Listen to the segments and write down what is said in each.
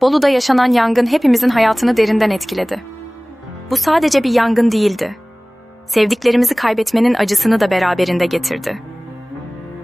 Bolu'da yaşanan yangın hepimizin hayatını derinden etkiledi. Bu sadece bir yangın değildi. Sevdiklerimizi kaybetmenin acısını da beraberinde getirdi.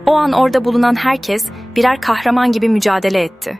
O an orada bulunan herkes birer kahraman gibi mücadele etti.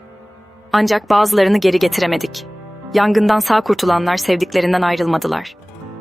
Ancak bazılarını geri getiremedik. Yangından sağ kurtulanlar sevdiklerinden ayrılmadılar.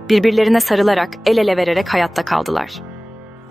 Birbirlerine sarılarak, el ele vererek hayatta kaldılar.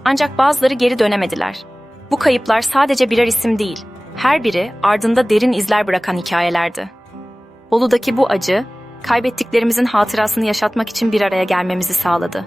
Ancak bazıları geri dönemediler. Bu kayıplar sadece birer isim değil, her biri ardında derin izler bırakan hikayelerdi. Bolu'daki bu acı, kaybettiklerimizin hatırasını yaşatmak için bir araya gelmemizi sağladı.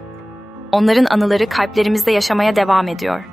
Onların anıları kalplerimizde yaşamaya devam ediyor.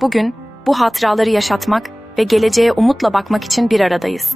Bugün bu hatıraları yaşatmak ve geleceğe umutla bakmak için bir aradayız.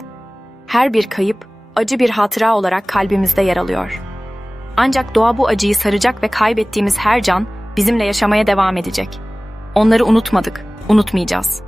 Her bir kayıp acı bir hatıra olarak kalbimizde yer alıyor. Ancak doğa bu acıyı saracak ve kaybettiğimiz her can bizimle yaşamaya devam edecek. Onları unutmadık, unutmayacağız.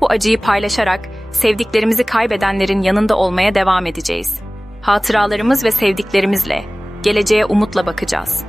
Bu acıyı paylaşarak sevdiklerimizi kaybedenlerin yanında olmaya devam edeceğiz. Hatıralarımız ve sevdiklerimizle geleceğe umutla bakacağız.